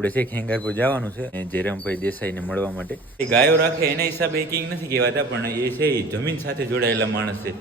આપણે છે ખેંગારપુર જવાનું છે. જયરામભાઈ દેસાઈને મળવા માટે. ગાયો રાખે એના હિસાબે કિંગ નથી કહેવાતા પણ એ છે એ જમીન સાથે જોડાયેલા માણસ છે.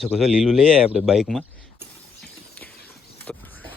શકો છો? લીલું લઈ આવ્યા આપણે બાઇકમાં?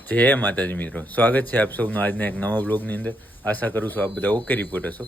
જય માતાજી મિત્રો. સ્વાગત છે આપ સૌનું આજના એક નવા બ્લોગની અંદર. આશા કરું છું આપ બધા ઓકે રિપોર્ટર છો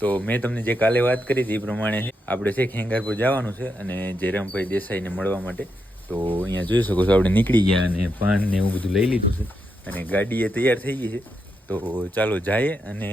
તો મેં તમને જે કાલે વાત કરી હતી એ પ્રમાણે આપણે છે ખેંગારપુર જવાનું છે અને જયરામભાઈ દેસાઈને મળવા માટે. તો અહીંયા જોઈ શકો છો આપણે નીકળી ગયા અને પાન ને એવું બધું લઈ લીધું છે. અને ગાડી એ તૈયાર થઈ ગઈ છે. તો ચાલો જઈએ અને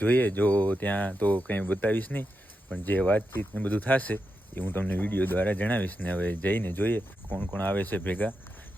જોઈએ જો ત્યાં તો કંઈ બતાવીશ નહીં, પણ જે વાતચીત ને બધું થશે એ હું તમને વીડિયો દ્વારા જણાવીશ ને હવે જઈને જોઈએ કોણ કોણ આવે છે ભેગા.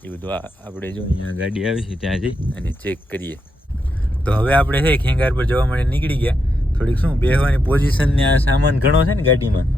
એ બધું આપણે જો અહીંયા ગાડી આવી છે ત્યાં જઈ અને ચેક કરીએ. તો હવે આપણે છે ખેંગાર પર જવા માટે નીકળી ગયા. થોડીક શું બેહવાની પોઝિશનને આ સામાન ઘણો છે ને ગાડીમાં.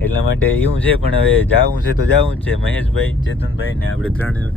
એટલા માટે એવું છે, પણ હવે જાવું છે તો જાવું છે. મહેશભાઈ, ચેતનભાઈ ને આપણે ત્રણ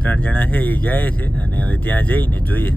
ત્રણ જણા છે એ જાય છે અને હવે ત્યાં જઈને જોઈએ.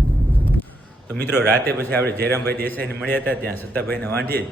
તો મિત્રો, રાતે પછી આપણે જયરામભાઈ દેસાઈને મળ્યા હતા, ત્યાં સત્તાભાઈને વાંઢીએ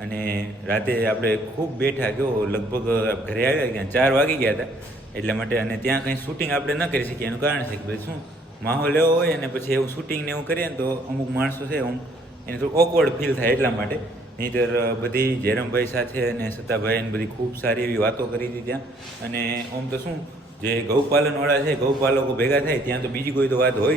અને રાતે આપણે ખૂબ બેઠા ગયો, લગભગ ઘરે આવ્યા ત્યાં ચાર વાગી ગયા હતા. એટલા માટે અને ત્યાં કંઈ શૂટિંગ આપણે ન કરી શકીએ, એનું કારણ છે કે ભાઈ શું, માહોલ એવો હોય અને પછી એવું શૂટિંગ ને એવું કરીએ ને તો અમુક માણસો છે હું એને થોડું ઓકવર્ડ ફીલ થાય એટલા માટે. નહીંતર બધી જયરામભાઈ સાથે અને સત્તાભાઈ બધી ખૂબ સારી એવી વાતો કરી હતી ત્યાં. અને આમ તો શું જે ગૌપાલનવાળા છે, ગૌપાલકો ભેગા થાય, ત્યાં તો બીજી કોઈ તો વાત હોય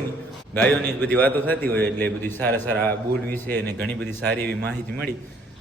નહીં. ગાયોની બધી વાતો થતી હોય એટલે બધી સારા સારા બુલ વિશે અને ઘણી બધી સારી એવી માહિતી મળી.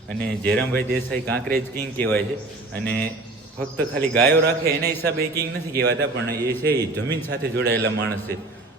અને જયરામભાઈ દેસાઈ કાંકરેજ કિંગ કહેવાય છે. અને ફક્ત ખાલી ગાયો રાખે એના હિસાબે એ કિંગ નથી કહેવાતા, પણ એ છે એ જમીન સાથે જોડાયેલા માણસ છે.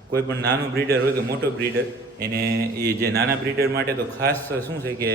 કોઈ પણ નાનું બ્રીડર હોય કે મોટો બ્રીડર, એને એ જે નાના બ્રીડર માટે તો ખાસ શું છે કે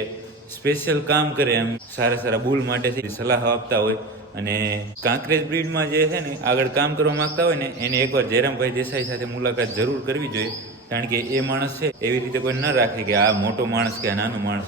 સ્પેશિયલ કામ કરે એમ. સારા સારા બુલ માટે સલાહ આપતા હોય. અને કાંકરેજ બ્રિડમાં જે છે ને આગળ કામ કરવા માંગતા હોય ને, એને એકવાર જયરામભાઈ દેસાઈ સાથે મુલાકાત જરૂર કરવી જોઈએ. કારણ કે એ માણસ છે, એવી રીતે કોઈ ન રાખે કે આ મોટો માણસ કે આ નાનો માણસ.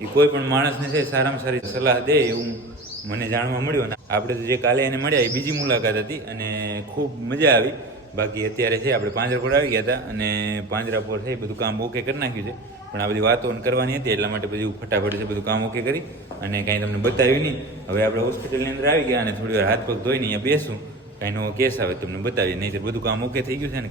એ કોઈ પણ માણસને છે, સારામાં સારી સલાહ દે એવું મને જાણવા મળ્યું. ને આપણે તો જે કાલે એને મળ્યા, એ બીજી મુલાકાત હતી અને ખૂબ મજા આવી. બાકી અત્યારે છે, આપણે પાંજરાપોર આવી ગયા હતા અને પાંજરાપોર છે, એ બધું કામ ઓકે કરી નાખ્યું છે. પણ આ બધી વાતો કરવાની હતી, એટલા માટે બધું ફટાફટ છે બધું કામ ઓકે કરી અને કાંઈ તમને બતાવ્યું નહીં. હવે આપણે હોસ્પિટલની અંદર આવી ગયા અને થોડી વાર હાથ પગ ધોઈને અહીંયા બેસું. કાંઈ નવો કેસ આવે તમને બતાવીએ. નહીં બધું કામ ઓકે થઈ ગયું છે ને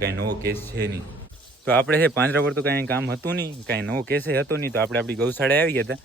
કાંઈ નવો કેસ છે નહીં. તો આપણે છે પાંજરા પર તો કાંઈ કામ હતું નહીં. કાંઈ નવો કેસે હતો નહીં. તો આપણે આપણી ગૌશાળાએ આવી ગયા હતા.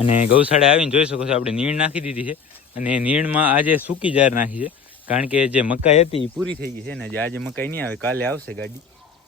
અને ગૌશાળાએ આવીને જોઈ શકો છો, આપણે નીણ નાખી દીધી છે. અને નીણમાં આજે સૂકી જાર નાખી છે, કારણ કે જે મકાઈ હતી એ પૂરી થઈ ગઈ છે. ને જે આજે મકાઈ નહીં આવે, કાલે આવશે ગાડી.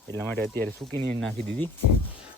એટલા માટે અત્યારે સૂકી નીણ નાખી દીધી.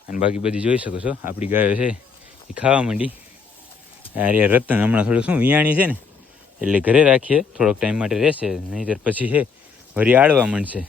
અને બાકી બધી જોઈ શકો છો. આપણી ગાયો છે, એ ખાવા માંડી. અરે રતન, હમણાં થોડું શું વિયાણી છે ને, એટલે ઘરે રાખીએ. થોડોક ટાઈમ માટે રહેશે, નહીંતર પછી છે વરી આડવા માંડશે.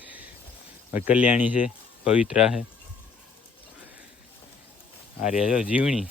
કલ્યાણી છે, પવિત્રા છે. આર્યા જો જીવણી.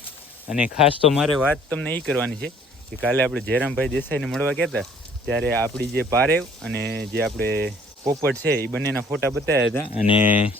અને ખાસ તો મારે વાત તમને એ કરવાની છે, કે કાલે આપણે જયરામભાઈ દેસાઈને મળવા ગયા હતા, ત્યારે આપણી જે પારેવ અને જે આપણે પોપટ છે એ બંનેના ફોટા બતાવ્યા હતા. અને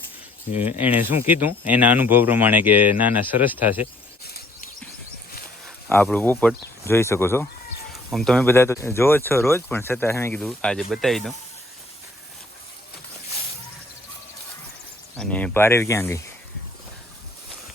એણે શું કીધું? એના અનુભવ પ્રમાણે કે ના ના સરસ થશે. આપણું પોપટ જોઈ શકો છો. આમ તમે બધા તો જોવો છો રોજ, પણ છતાં એને કીધું, આજે બતાવી દઉં. અને પારેવ ક્યાં ગઈ?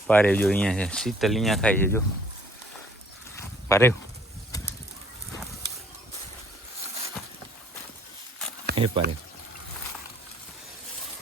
પારેવ જો અહીંયા છે, શીતલ અહીંયા ખાય છે, જો. પારેવ. હે પારેવ.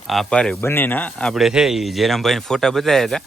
આ પારે બંનેના આપણે છે એ જયરામભાઈને ફોટા બતાવ્યા હતા.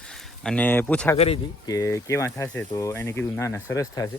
અને પૂછા કરી હતી કે કેવા થશે તો એને કીધું ના ના, સરસ થશે.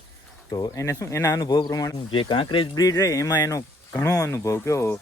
તો એને શું, એના અનુભવ પ્રમાણે જે કાંકરેજ બ્રીડ રહે એમાં એનો ઘણો અનુભવ કયો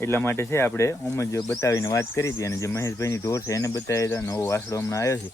એટલા માટે છે આપણે ઓમ જ બતાવીને વાત કરી હતી અને જે મહેશભાઈની ઢોર છે એને બતાવ્યા હતા નવો વાસડો હમણાં આવ્યો છે.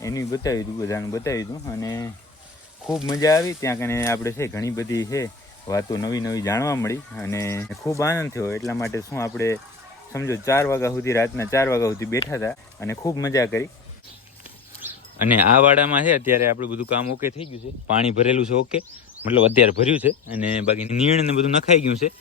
એની બતાવી હતું, બધાને બતાવી હતું અને ખૂબ મજા આવી. ત્યાં કને આપણે છે ઘણી બધી છે વાતો નવી નવી જાણવા મળી અને ખૂબ આનંદ થયો. એટલા માટે શું આપણે સમજો, ચાર વાગ્યા સુધી, રાતના ચાર વાગ્યા સુધી બેઠા હતા અને ખૂબ મજા કરી. અને આ વાડામાં છે, અત્યારે આપણું બધું કામ ઓકે થઈ ગયું છે. પાણી ભરેલું છે ઓકે મતલબ અત્યારે ભર્યું છે અને બાકી નીણ ને બધું નખાઈ ગયું છે.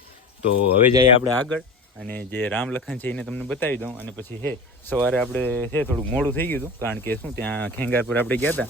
તો હવે જઈએ આપણે આગળ અને જે રામલખન છે એને તમને બતાવી દઉં. અને પછી હે, સવારે આપણે છે થોડું મોડું થઈ ગયું હતું. કારણ કે શું, ત્યાં ખેંગાર પર આપણે ગયા હતા.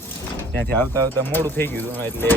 ત્યાંથી આવતા આવતા મોડું થઈ ગયું હતું. એટલે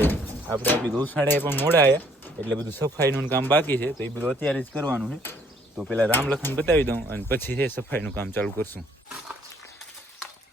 આપણે આપણી ગૌશાળાએ પણ મોડા આવ્યા એટલે બધું સફાઈનું કામ બાકી છે. તો એ બધું અત્યારે જ કરવાનું છે. તો પેલા રામલખન બતાવી દઉં અને પછી છે સફાઈનું કામ ચાલુ કરશું.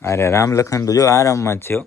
અરે રામ લખન તો જો આરામમાં જ છે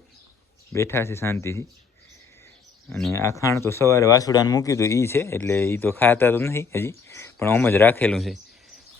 બેઠા છે શાંતિથી. અને આ ખાણ તો સવારે વાસુડાને મૂક્યું હતું એ છે, એટલે એ તો ખાતા તો નથી હજી, પણ આમ જ રાખેલું છે.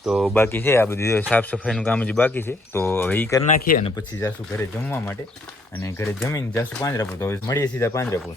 તો બાકી છે, આ બધી સાફ સફાઈનું કામ હજી બાકી છે. તો હવે એ કરી નાખીએ અને પછી જાશું ઘરે જમવા માટે. અને ઘરે જમીને જાશું પાંજરાપુર, તો હવે મળીએ સીધા પાંજરાપુર.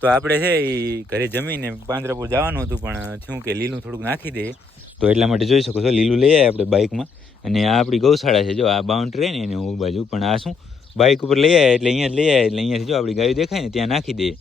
તો આપણે છે એ ઘરે જમીને પાંજરાપુર જવાનું હતું, પણ થયું કે લીલું થોડુંક નાખી દઈએ. તો એટલા માટે જોઈ શકો છો, લીલું લઈ આવ્યા આપણે બાઇકમાં. અને આ આપણી ગૌશાળા છે, જો આ બાઉન્ડ્રી ને એને હું બાજુ પણ આ શું? બાઇક ઉપર લઈ આવ્યા એટલે અહીંયા લઈ આવ્યા એટલે અહીંયાથી જો આપણી ગાયો દેખાય ને ત્યાં નાખી દઈએ.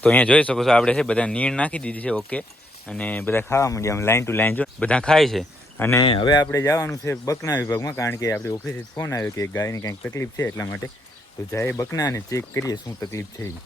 તો અહીંયા જોઈ શકો છો, આપણે છે બધા નીણ નાખી દીધી છે ઓકે અને બધા ખાવા માંડ્યા, આમ લાઈન ટુ લાઈન જો, બધા ખાય છે. અને હવે આપણે જવાનું છે બકના વિભાગમાં, કારણ કે આપણી ઓફિસે ફોન આવ્યો કે ગાયની કંઈક તકલીફ છે એટલા માટે. તો જાય બકના અને ચેક કરીએ શું તકલીફ છે ઈ.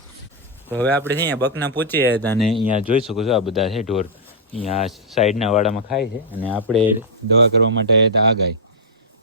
તો હવે આપણે અહીંયા બકના પહોંચી આવ્યા હતા અને અહીંયા જોઈ શકો છો આ બધા છે ઢોર. અહીંયા સાઈડના વાડામાં ખાય છે અને આપણે દવા કરવા માટે આવ્યા હતા આ ગાય.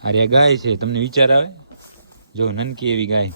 આ રહ્યા ગાય છે, તમને વિચાર આવે? જો, નનકી એવી ગાય.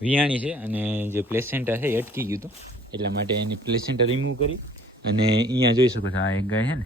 વિયાણી છે અને જે પ્લેસેન્ટા છે એ અટકી ગયું હતું. એટલા માટે એની પ્લેસેન્ટા રિમૂવ કરી અને અહીંયા જોઈ શકો છો, આ એક ગાય છે ને,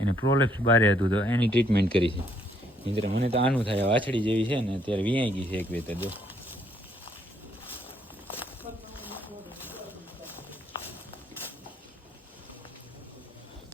એને પ્રોલેપ્સ બારે હતું તો એની ટ્રીટમેન્ટ કરી છે. મિત્ર મને તો આનું થાય, વાછડી જેવી છે ને, અત્યારે વિયાઈ ગઈ છે એક બે તો, જો.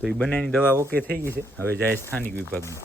તો એ બંનેની દવા ઓકે થઈ ગઈ છે. હવે જાય સ્થાનિક વિભાગમાં.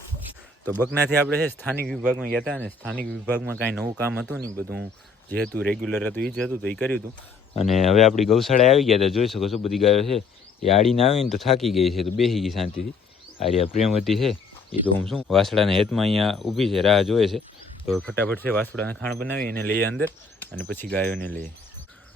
તો બકનાથી આપણે છે સ્થાનિક વિભાગમાં ગયા હતા અને સ્થાનિક વિભાગમાં કાંઈ નવું કામ હતું નહીં. બધું જે હતું રેગ્યુલર હતું એ જ હતું, તો એ કર્યું હતું. અને હવે આપણી ગૌશાળા આવી ગયા હતા. જોઈ શકો છો બધી ગાયો છે. એ આડીને આવીને તો થાકી ગઈ છે, તો બેસી ગઈ શાંતિથી. આર્યા પ્રેમવતી છે. એ તો આમ શું, વાસડાના હેતમાં અહીંયા ઊભી છે, રાહ જોવે છે. તો ફટાફટ છે વાસડાના ખાણ બનાવી એને લઈએ અંદર અને પછી ગાયોને લઈએ.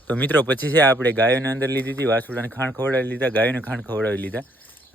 તો મિત્રો, પછી છે આપણે ગાયોને અંદર લીધી હતી, વાસુડાને ખાણ ખવડાવી લીધા, ગાયોને ખાણ ખવડાવી લીધા.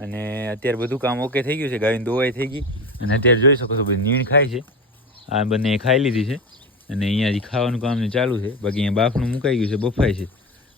અને અત્યારે બધું કામ ઓકે થઈ ગયું છે. ગાયની દોવાઈ થઈ ગઈ. અને અત્યારે જોઈ શકો છો બધી નીણ ખાય છે. આ બંને ખાઈ લીધી છે. અને અહીંયા હજી ખાવાનું કામ ને ચાલુ છે. બાકી અહીંયા બાફનું મુકાઈ ગયું છે બફાય છે.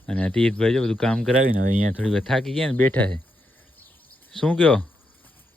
અને આ તીર્થભાઈ છે બધું કામ કરાવીને હવે અહીંયા થોડી વાર થાકી ગયા ને બેઠા છે. શું કયો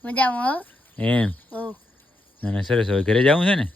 મજામાં એમ? ના ના સરસ. હવે ઘરે જવું છે ને?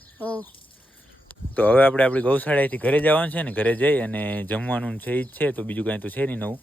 તો હવે આપણે આપણી ગૌશાળાએથી ઘરે જવાનું છે ને? ઘરે જઈ અને જમવાનું છે ઈ જ છે તો બીજું કાંઈ તો છે નહીં નવું.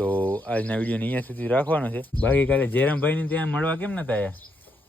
તો આજના વીડિયો અહીંયા સુધી રાખવાનો છે. બાકી કાલે જયરામભાઈને ત્યાં મળવા કેમ નતા આયા?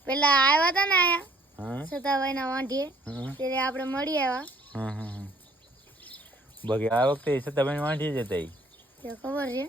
પેલા આવ્યા હતા ને આયા? સતાભાઈ ના વાંઢીએ. ત્યારે આપણે મળી આવ્યા. બાકી આ વખતે સતાભાઈ વાંઢી જ હતા ખબર છે.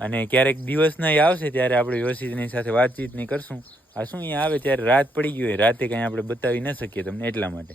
અને ક્યારેક દિવસના એ આવશે ત્યારે આપણે વ્યવસ્થિત એની સાથે વાતચીત નહીં કરશું. આ શું અહીંયા આવે? ત્યારે રાત પડી ગઈ હોય. રાતે કંઈ આપણે બતાવી ન શકીએ તમને એટલા માટે.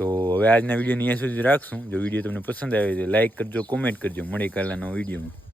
તો હવે આજના વિડીયોની અહીંયા સુધી રાખશું. જો વીડિયો તમને પસંદ આવે તો લાઇક કરજો કોમેન્ટ કરજો. મળી કાલના વિડીયોમાં.